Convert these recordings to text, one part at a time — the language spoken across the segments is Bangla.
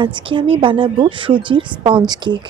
আজকে আমি বানাবো সুজির স্পঞ্জ কেক।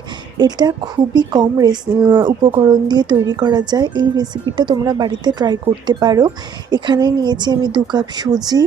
এটা খুবই কম উপকরণ দিয়ে তৈরি করা যায়। এই রেসিপিটা তোমরা বাড়িতে ট্রাই করতে পারো। এখানে নিয়েছি আমি দু কাপ সুজি,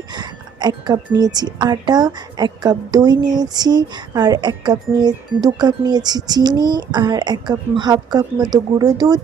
এক কাপ নিয়েছি আটা, এক কাপ দই নিয়েছি, আর এক কাপ নিয়ে, দু কাপ নিয়েছি চিনি, আর এক কাপ, হাফ কাপ মতো গুঁড়ো দুধ।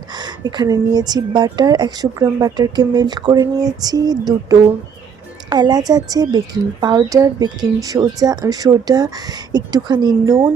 এখানে নিয়েছি বাটার, একশো গ্রাম বাটারকে মেল্ট করে নিয়েছি, দুটো এলাচ আছে, বেকিং পাউডার বেকিং সোজা, সোডা, একটুখানি নুন,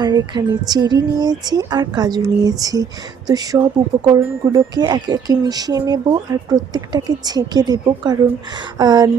আর এখানে চেরি নিয়েছি আর কাজু নিয়েছি। তো সব উপকরণগুলোকে একে একে মিশিয়ে নেব আর প্রত্যেকটাকে ছেঁকে দেব কারণ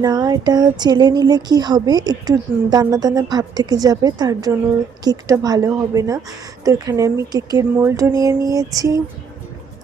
না এটা চেলে নিলে কি হবে? একটু দানা দানা ভাব থেকে যাবে, তার জন্য কেকটা ভালো হবে না। তো এখানে আমি কেকের মোল্ডও নিয়ে নিয়েছি।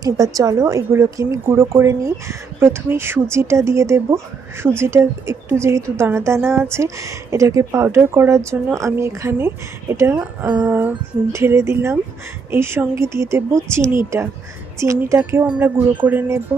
এবার চলো এগুলোকে আমি গুঁড়ো করে নিই। প্রথমেই সুজিটা দিয়ে দেব। সুজিটা একটু যেহেতু দানা দানা আছে, এটাকে পাউডার করার জন্য আমি এখানে এটা ঢেলে দিলাম। এর সঙ্গে দিয়ে দেব চিনিটা। চিনিটাকেও আমরা গুঁড়ো করে নেব।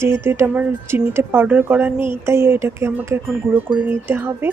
যেহেতু এটা আমার চিনিটা পাউডার করা নেই, তাই এটাকে আমাকে এখন গুঁড়ো করে নিতে হবে।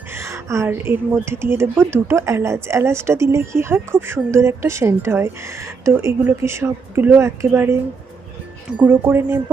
আর এর মধ্যে দিয়ে দেবো দুটো এলাচ। এলাচটা দিলে কি হয়? খুব সুন্দর একটা সেন্ট হয়। তো এগুলোকে সবগুলো একেবারে গুঁড়ো করে নেব।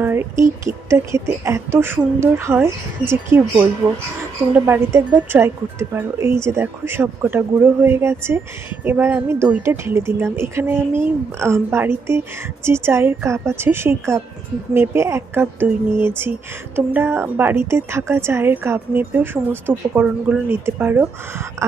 আর এই কেকটা খেতে এত সুন্দর হয় যে কী বলব? তোমরা বাড়িতে একবার ট্রাই করতে পারো। এই যে দেখো সব কটা গুঁড়ো হয়ে গেছে। এবার আমি দইটা ঢেলে দিলাম। এখানে আমি বাড়িতে যে চায়ের কাপ আছে, সেই কাপ মেপে এক কাপ দই নিয়েছি। তোমরা বাড়িতে থাকা চায়ের কাপ মেপেও সমস্ত উপকরণগুলো নিতে পারো।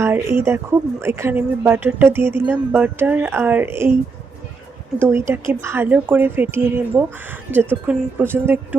আর এই দেখো, এখানে আমি বাটারটা দিয়ে দিলাম। বাটার আর এই দইটাকে ভালো করে ফেটিয়ে নেব। যতক্ষণ পর্যন্ত একটু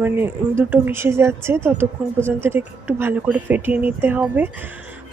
মানে দুটো মিশে যাচ্ছে, ততক্ষণ পর্যন্ত এটাকে একটু ভালো করে ফেটিয়ে নিতে হবে।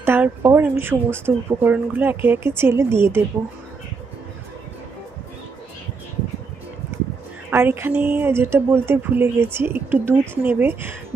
তারপর আমি সমস্ত উপকরণগুলো একে একে চেলে দিয়ে দেবো। আর এখানে যেটা বলতে ভুলে গেছি, একটু দুধ নেবে।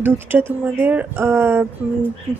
দুধটা তোমাদের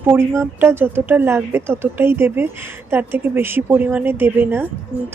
পরিমাপটা যতটা লাগবে ততটাই দেবে। তার থেকে বেশি পরিমাণে দেবে না।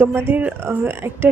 তোমাদের একটা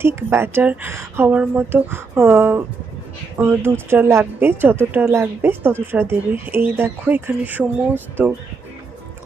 ঠিক ব্যাটার হওয়ার মতো দুধটা লাগবে, যতটা লাগবে ততটা দেবে। এই দেখো এখানে সমস্ত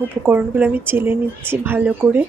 উপকরণগুলো আমি চেলে নিচ্ছি ভালো করে,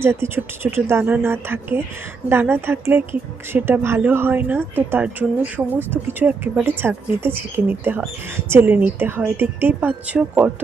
যাতে ছোটো ছোটো দানা না থাকে। দানা থাকলে কি সেটা ভালো হয় না? তো তার জন্য সমস্ত কিছু একেবারে ছাঁকনিতে ছেঁকে নিতে হয়, চেলে নিতে হয়। দেখতেই পাচ্ছ কত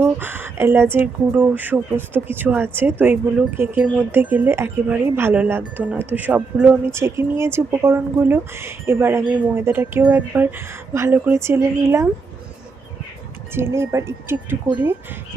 এলাচের গুঁড়ো সমস্ত কিছু আছে। তো এগুলো কেকের মধ্যে গেলে একেবারেই ভালো লাগতো না। তো সবগুলো আমি ছেঁকে নিয়েছি উপকরণগুলো। এবার আমি ময়দাটাকেও একবার ভালো করে চেলে নিলাম। চেলে এবার একটু একটু করে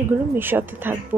এগুলো মেশাতে থাকব।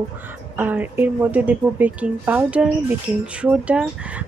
আর এর মধ্যে দেবো বেকিং পাউডার, বেকিং সোডা,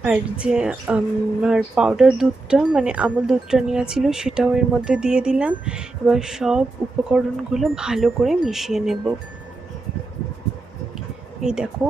আর যে আমার পাউডার দুধটা মানে আমুল দুধটা নেওয়া ছিল সেটাও এর মধ্যে দিয়ে দিলাম। এবার সব উপকরণগুলো ভালো করে মিশিয়ে নেব। এই দেখো,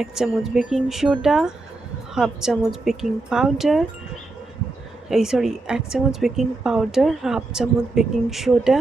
এক চামচ বেকিং সোডা, হাফ চামচ বেকিং পাউডার এই সরি এক চামচ বেকিং পাউডার হাফ চামচ বেকিং সোডা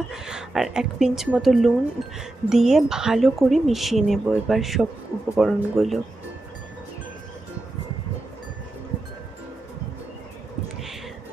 আর এক পিঞ্চ মতো নুন দিয়ে ভালো করে মিশিয়ে নেব এবার সব উপকরণগুলো।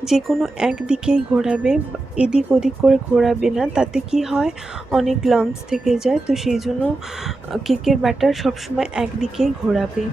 যে কোনো একদিকেই ঘোরাবে, এদিক ওদিক করে ঘোরাবে না, তাতে কি হয়, অনেক লাম্পস থেকে যায়, তো সেই জন্য কেকের ব্যাটার সবসময় একদিকেই ঘোরাবে।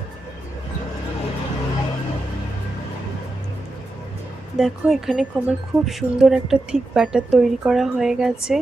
দেখো, এখানে আমার খুব সুন্দর একটা থিক ব্যাটার তৈরি করা হয়ে গেছে।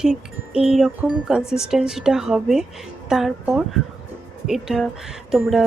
ঠিক এই রকম কনসিস্টেন্সিটা হবে। তারপর এটা তোমরা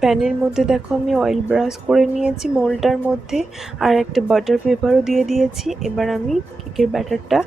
প্যানের মধ্যে দেখো, আমি অয়েল ব্রাশ করে নিয়েছি মোলটার মধ্যে। আর একটা বাটার পেপারও দিয়ে দিয়েছি। এবার আমি কেকের ব্যাটারটা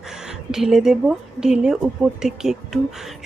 ঢেলে দেব। ঢেলে উপর থেকে একটু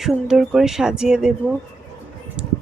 সুন্দর করে সাজিয়ে দেব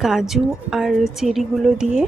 কাজু আর চেরিগুলো দিয়ে,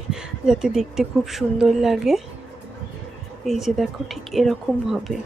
যাতে দেখতে খুব সুন্দর লাগে। এই যে দেখো ঠিক এরকম হবে।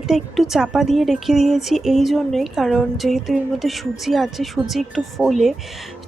এটা একটু চাপা দিয়ে রেখে দিয়েছি এই জন্যই, কারণ যেহেতু এর মধ্যে সুজি আছে, সুজি একটু ফোলে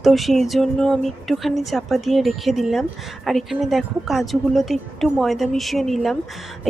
তো সেই জন্য আমি একটুখানি চাপা দিয়ে রেখে দিলাম। আর এখানে দেখো কাজুগুলোতে একটু ময়দা মিশিয়ে নিলাম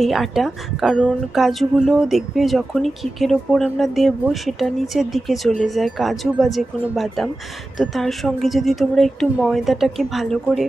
এই আটা। কারণ কাজুগুলো দেখবে যখনই কেকের ওপর আমরা দেব সেটা নিচের দিকে চলে যায়, কাজু বা যে কোনো বাদাম। তো তার সঙ্গে যদি তোমরা একটু ময়দাটাকে ভালো করে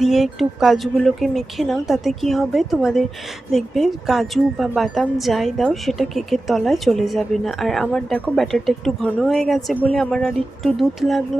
দিয়ে একটু কাজুগুলোকে মেখে নাও, তাতে কি হবে? তোমাদের দেখবে কাজু বা বাদাম যাই দাও, সেটা কেকের তলায় চলে যাবে না। আর আমার দেখো ব্যাটারটা একটু ঘন হয়ে গেছে বলে আমার আর একটু দুধ লাগল।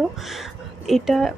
এটা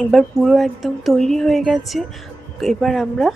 এবার পুরো একদম তৈরি হয়ে গেছে। এবার আমরা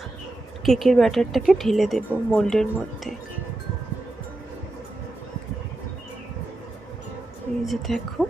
কেকের ব্যাটারটাকে ঢেলে দেব মোল্ডের মধ্যে। এই যে দেখো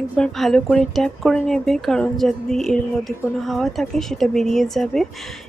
একবার ভালো করে ট্যাপ করে নেবে, কারণ যদি এর মধ্যে কোনো হাওয়া থাকে সেটা বেরিয়ে যাবে।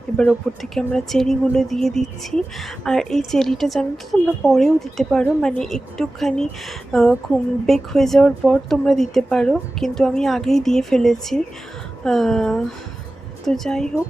এবার ওপর থেকে আমরা চেরিগুলো দিয়ে দিচ্ছি। আর এই চেরিটা জানো তো তোমরা পরেও দিতে পারো মানে একটুখানি খুব বেক হয়ে যাওয়ার পর তোমরা দিতে পারো, কিন্তু আমি আগেই দিয়ে ফেলেছি। তো যাই হোক।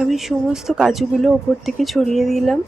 আমি সমস্ত কাজুগুলো ওপর থেকে ছড়িয়ে দিলাম।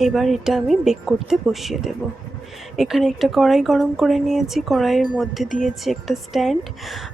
এবার এটা আমি বেক করতে বসিয়ে দেব। এখানে একটা কড়াই গরম করে নিয়েছি। কড়াইয়ের মধ্যে দিয়েছি একটা স্ট্যান্ড।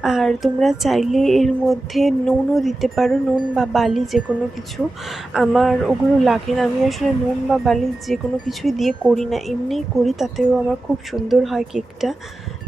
আর তোমরা চাইলে এর মধ্যে নুনও দিতে পারো। নুন বা বালি যে কোনো কিছু। আমার ওগুলো লাগে না। আমি আসলে নুন বা বালি যে কোনো কিছুই দিয়ে করি না। এমনিই করি, তাতেও আমার খুব সুন্দর হয় কেকটা।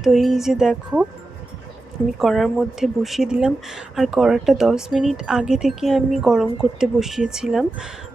তো এই যে দেখো, আমি কড়ার মধ্যে বসিয়ে দিলাম। আর কড়াটা দশ মিনিট আগে থেকে আমি গরম করতে বসিয়েছিলাম।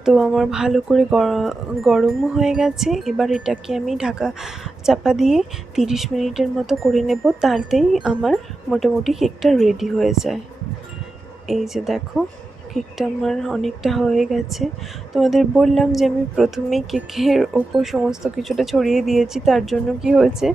তো আমার ভালো করে গরমও হয়ে গেছে। এবার এটাকে আমি ঢাকা চাপা দিয়ে তিরিশ মিনিটের মতো করে নেব, তাতেই আমার মোটামুটি কেকটা রেডি হয়ে যায়। এই যে দেখো, কেকটা আমার অনেকটা হয়ে গেছে। তোমাদের বললাম যে আমি প্রথমেই কেকের ওপর সমস্ত কিছুটা ছড়িয়ে দিয়েছি, তার জন্য কি হয়েছে?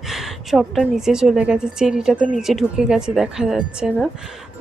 সবটা নিচে চলে গেছে, চেরিটা তো নিচে ঢুকে গেছে, দেখা যাচ্ছে না।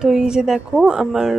তো এই যে দেখো, আমার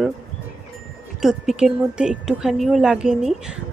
টুথপিকের মধ্যে একটুখানিও লাগেনি,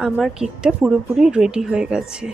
আমার কেকটা পুরোপুরি রেডি হয়ে গেছে।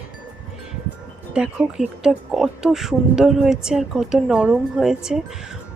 দেখো কেকটা কত সুন্দর হয়েছে আর কত নরম হয়েছে,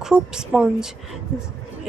খুব স্পঞ্জ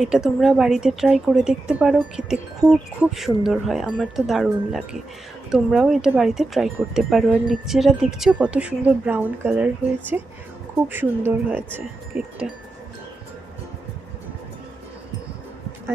এটা তোমরা বাড়িতে ট্রাই করে দেখতে পারো, খেতে খুব খুব সুন্দর হয়, আমার তো দারুণ লাগে। তোমরাও এটা বাড়িতে ট্রাই করতে পারো। আর নিচেরা দেখছ কত সুন্দর ব্রাউন কালার হয়েছে, খুব সুন্দর হয়েছে কেকটা।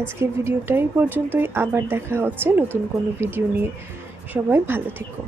আজকের ভিডিওটাই পর্যন্তই। আবার দেখা হচ্ছে নতুন কোনো ভিডিও নিয়ে। সবাই ভালো থেকো।